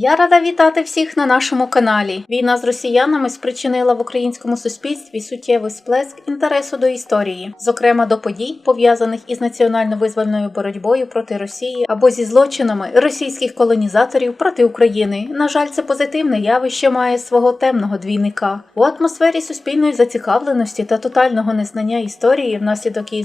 Я рада вітати всіх на нашому каналі. Війна з росіянами спричинила в українському суспільстві суттєвий сплеск інтересу до історії, зокрема до подій, пов'язаних із національно-визвольною боротьбою проти Росії або зі злочинами російських колонізаторів проти України. На жаль, це позитивне явище має свого темного двійника у атмосфері суспільної зацікавленості та тотального незнання історії, внаслідок її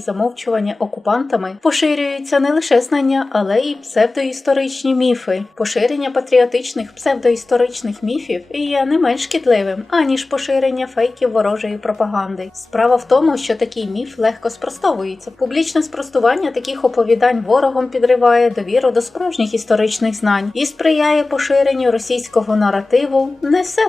замовчування окупантами, поширюються не лише знання, але й псевдоісторичні міфи, поширення патріотичних псевдоісторичних міфів і є не менш шкідливим, аніж поширення фейків ворожої пропаганди. Справа в тому, що такий міф легко спростовується. Публічне спростування таких оповідань ворогом підриває довіру до справжніх історичних знань і сприяє поширенню російського наративу. Не все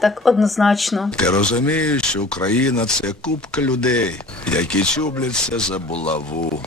так однозначно. Ти розумієш, що Україна це купка людей, які чубляться за булаву.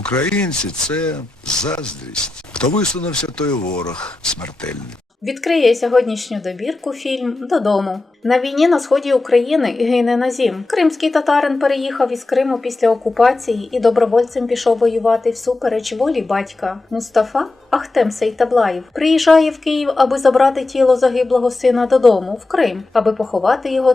Українці це заздрість. Хто висунувся, той ворог смертельний. Відкриє сьогоднішню добірку фільм Додому. На війні на сході України гине Назім. Кримський татарин переїхав із Криму після окупації і добровольцем пішов воювати всупереч волі батька. Мустафа Ахтем Сейтаблаєв приїжджає в Київ, аби забрати тіло загиблого сина додому в Крим, аби поховати його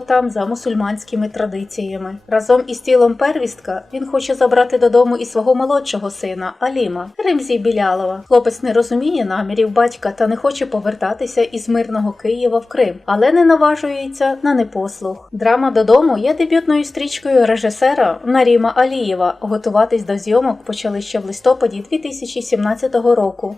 там за мусульманськими традиціями. Разом із тілом первістка він хоче забрати додому і свого молодшого сина Аліма Римзі Білялова. Хлопець не розуміє намірів батька та не хоче повертатися із мирного Києва в Крим, але не наважується на непослух. Драма додому є дебютною стрічкою режисера Наріма Алієва. Готуватись до зйомок почали ще в листопаді 2017 року.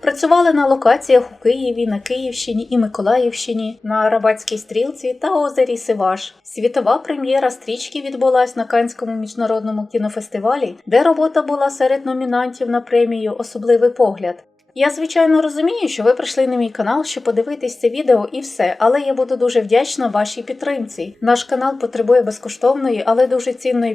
Працювали на локаціях у Києві, на Київщині і Миколаївщині, на Арабатській стрілці та озері Сиваш. Світова прем'єра стрічки відбулась на Канському міжнародному кінофестивалі, де робота була серед номінантів на премію Особливий погляд. Я звичайно розумію, що ви прийшли на мій канал, щоб подивитись це відео і все, але я буду дуже вдячна вашій підтримці. Наш канал потребує безкоштовної, але дуже цінної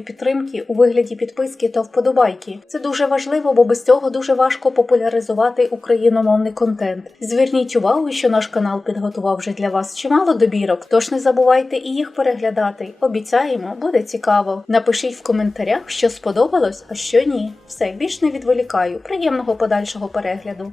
підтримки у вигляді підписки та вподобайки. Це дуже важливо, бо без цього дуже важко популяризувати україномовний контент. Зверніть увагу, що наш канал підготував вже для вас чимало добірок, тож не забувайте і їх переглядати. Обіцяємо, буде цікаво. Напишіть в коментарях, що сподобалось, а що ні. Все більш не відволікаю. Приємного подальшого перегляду.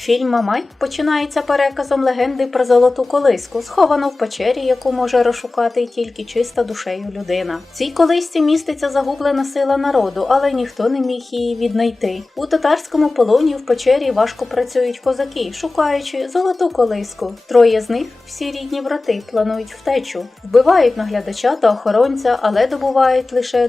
Фільм Мамай починається переказом легенди про золоту колиску, сховану в печері, яку може розшукати тільки чиста душею людина. В цій колисці міститься загублена сила народу, але ніхто не міг її віднайти. У татарському полоні в печері важко працюють козаки, шукаючи золоту колиску. Троє з них, всі рідні брати, планують втечу, вбивають наглядача та охоронця, але добувають лише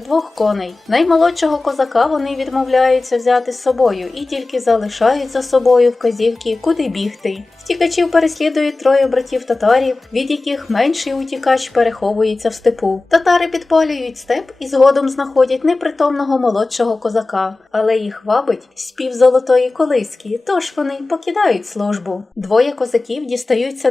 двох коней. Наймолодшого козака вони відмовляються взяти з собою і тільки залишають за собою вказівки, куди бігти. Втікачів переслідують троє братів татарів, від яких менший утікач переховується в степу. Татари підпалюють степ і згодом знаходять непритомного молодшого козака, але їх вабить спів золотої колиски, тож вони покидають службу. Двоє козаків дістаються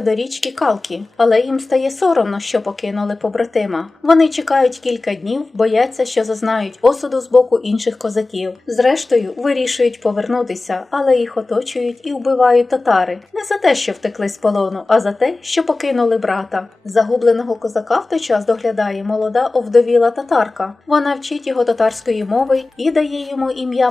до річки Калки, але їм стає соромно, що покинули побратима. Вони чекають кілька днів, бояться, що зазнають осуду з боку інших козаків. Зрештою, вирішують повернутися, але їх оточують і вбивають татари. Не за те, що втекли з полону, а за те, що покинули брата. Загубленого козака в той час доглядає молода овдовіла татарка. Вона вчить його татарської мови і дає йому ім'я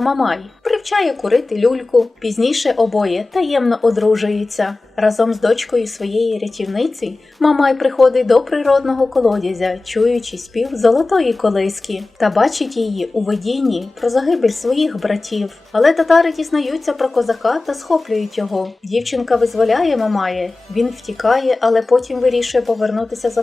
Мамай, привчає курити люльку. Пізніше обоє таємно одружуються. Разом з дочкою своєї рятівниці Мамай приходить до природного колодязя, чуючи спів золотої колиски, та бачить її у видінні про загибель своїх братів. Але татари дізнаються про козака та схоплюють його. Дівчинка визволяє Мамає. Він втікає, але потім вирішує повернутися за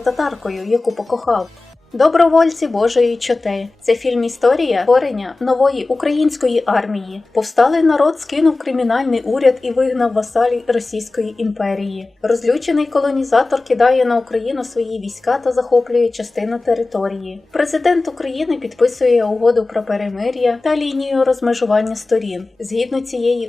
татаркою, яку покохав. Добровольці Божої чоти. Це фільм історія творення нової української армії. Повсталий народ скинув кримінальний уряд і вигнав васалів Російської імперії. Розлючений колонізатор кидає на Україну свої війська та захоплює частину території. Президент України підписує угоду про перемир'я та лінію розмежування сторін. Згідно цієї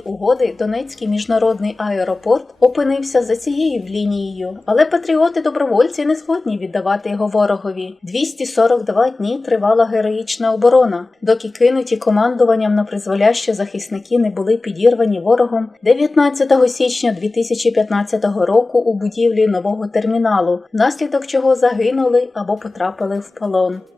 угоди, Донецький міжнародний аеропорт опинився за цією лінією, але патріоти-добровольці не згодні віддавати його ворогові. 242 дні тривала героїчна оборона, доки кинуті командуванням на призволяще захисники не були підірвані ворогом 19 січня 2015 року у будівлі нового терміналу, внаслідок чого загинули або потрапили в полон.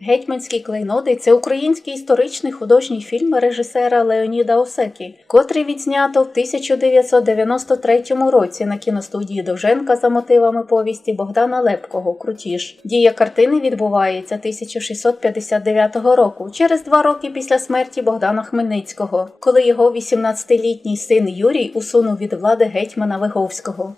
Гетьманські клейноди це український історичний художній фільм режисера Леоніда Осекі, котрий відзнято в 1993 році на кіностудії Довженка за мотивами повісті Богдана Лепкого Крутіж. Дія картини відбувається 1659 року, через два роки після смерті Богдана Хмельницького, коли його 18-літній син Юрій усунув від влади гетьмана Виговського.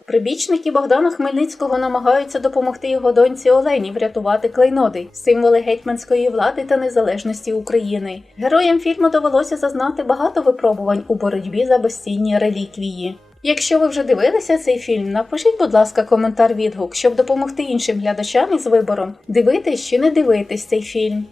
Прибічники Богдана Хмельницького намагаються допомогти його доньці Олені врятувати клейноди, символи гетьманської влади та незалежності України. Героям фільму довелося зазнати багато випробувань у боротьбі за безцінні реліквії. Якщо ви вже дивилися цей фільм, напишіть, будь ласка, коментар відгук, щоб допомогти іншим глядачам із вибором, дивитись чи не дивитись цей фільм.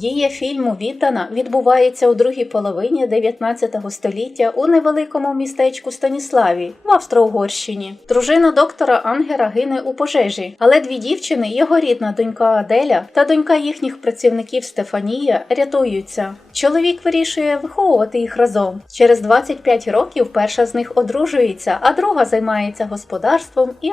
Дія фільму Віддана відбувається у другій половині 19 століття у невеликому містечку Станіславі в Австро-Угорщині. Дружина доктора Ангера гине у пожежі, але дві дівчини, його рідна донька Аделя та донька їхніх працівників Стефанія рятуються. Чоловік вирішує виховувати їх разом. Через 25 років перша з них одружується, а друга займається господарством і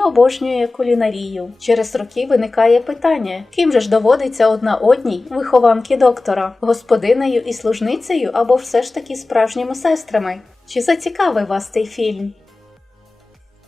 обожнює кулінарію. Через роки виникає питання, ким же ж доводиться одна одній вихованки доктора, господинею і служницею або все ж таки справжніми сестрами. Чи зацікавив вас цей фільм?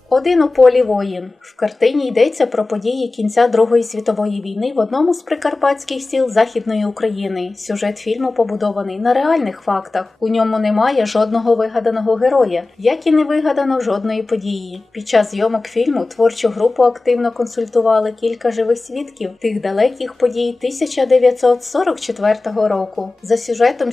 Один у полі воїн. В картині йдеться про події кінця Другої світової війни в одному з прикарпатських сіл Західної України. Сюжет фільму побудований на реальних фактах. У ньому немає жодного вигаданого героя, як і не вигадано жодної події. Під час зйомок фільму творчу групу активно консультували кілька живих свідків тих далеких подій 1944 року. За сюжетом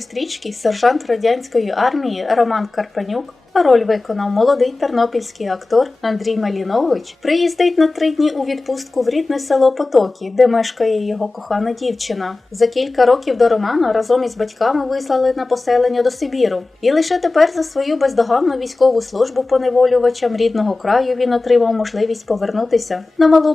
стрічки сержант радянської армії Роман Карпанюк а роль виконав молодий тернопільський актор Андрій Малінович, приїздить на три дні у відпустку в рідне село Потоки, де мешкає його кохана дівчина. За кілька років до Романа разом із батьками вислали на поселення до Сибіру. І лише тепер за свою бездоганну військову службу поневолювачам рідного краю він отримав можливість повернутися на малу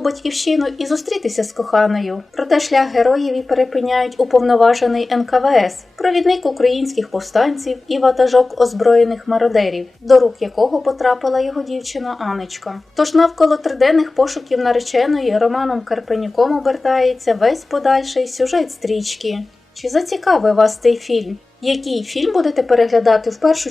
батьківщину і зустрітися з коханою. Проте шлях героїв і перепиняють уповноважений НКВС, провідник українських повстанців і ватажок озброєних мародерів до рук якого потрапила його дівчина Анечка. Тож навколо триденних пошуків нареченої Романом Карпенюком обертається весь подальший сюжет стрічки. Чи зацікавив вас цей фільм? Який фільм будете переглядати в першу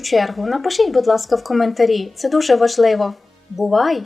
чергу? Напишіть, будь ласка, в коментарі, це дуже важливо. Бувай!